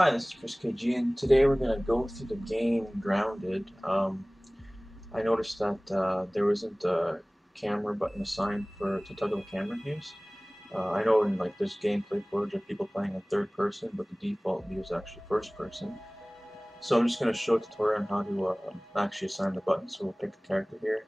Hi, this is Chris KG, and today we're going to go through the game Grounded. Um, I noticed that uh, there wasn't a camera button assigned for to toggle the camera views. Uh, I know in like there's gameplay footage of people playing in third person, but the default view is actually first person. So I'm just going to show a tutorial on how to uh, actually assign the button. So we'll pick the character here.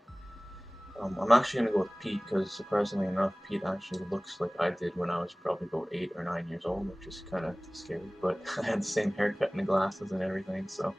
Um, I'm actually going to go with Pete because surprisingly enough, Pete actually looks like I did when I was probably about 8 or 9 years old, which is kind of scary. But I had the same haircut and the glasses and everything, so.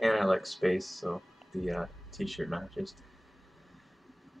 And I like space, so the uh, t-shirt matches.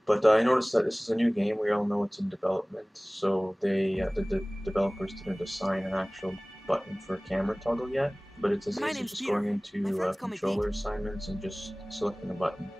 But uh, I noticed that this is a new game. We all know it's in development, so they uh, the, the, developers didn't assign an actual button for camera toggle yet. But it's as easy as just going into uh, controller assignments and just selecting a button.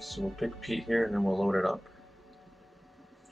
So we'll pick Pete here and then we'll load it up.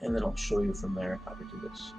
And then I'll show you from there how to do this.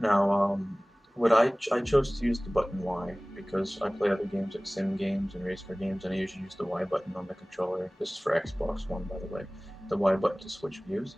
Now, um, what I, ch I chose to use the button Y because I play other games like sim games and race car games and I usually use the Y button on the controller. This is for Xbox One by the way. The Y button to switch views.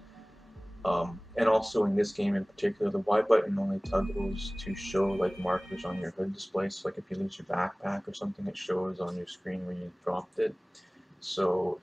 Um, and also in this game in particular, the Y button only toggles to show like markers on your HUD display. So like if you lose your backpack or something, it shows on your screen when you dropped it. So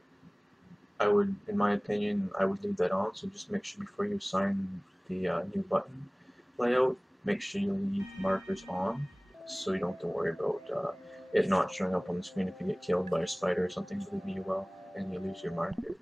I would, in my opinion, I would leave that on. So just make sure before you assign the uh, new button layout, make sure you leave markers on so you don't have to worry about uh, it not showing up on the screen if you get killed by a spider or something, me you will, and you lose your marker.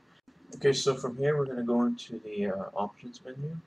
Okay, so from here we're going to go into the uh, options menu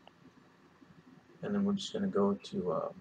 and then we're just going to go to um,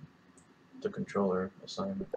the controller assignment.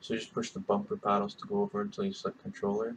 So just push the bumper paddles to go over until you select controller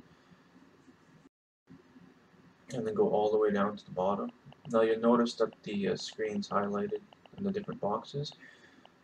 and then go all the way down to the bottom. Now you'll notice that the uh, screen's highlighted in the different boxes.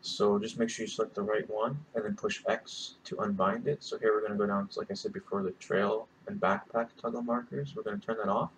So just make sure you select the right one and then push X to unbind it. So here we're going to go down to, like I said before, the trail and backpack toggle markers. We're going to turn that off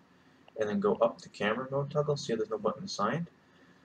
and then go up to camera mode toggle. See there's no button assigned.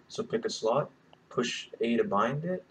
So pick a slot, push A to bind it,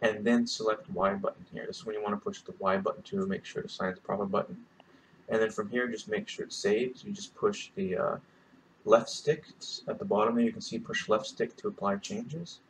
and then select Y button here. This is when you want to push the Y button to make sure to assign the proper button. And then from here, just make sure it saves. You just push the uh, left stick at the bottom there. You can see push left stick to apply changes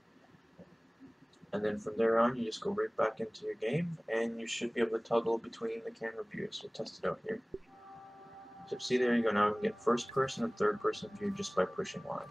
and then from there on you just go right back into your game and you should be able to toggle between the camera views. We'll test it out here. So see there you go now you can get first person and third person view just by pushing Y.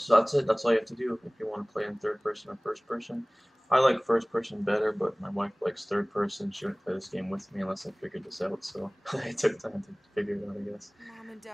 So that's it, that's all you have to do if you want to play in third person or first person. I like first person better, but my wife likes third person. She wouldn't play this game with me unless I figured this out, so I took time to figure it out, I guess.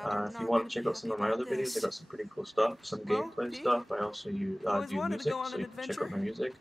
Uh, if you want to check out some of my other videos, I got some pretty cool stuff, some gameplay stuff. I also use, uh, do music, so you can check out my music.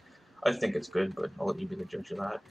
I think it's good, but I'll let you be the judge of that.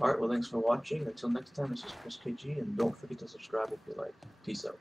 Alright, well thanks for watching. Until next time, this is Chris KG, and don't forget to subscribe if you like. Peace out.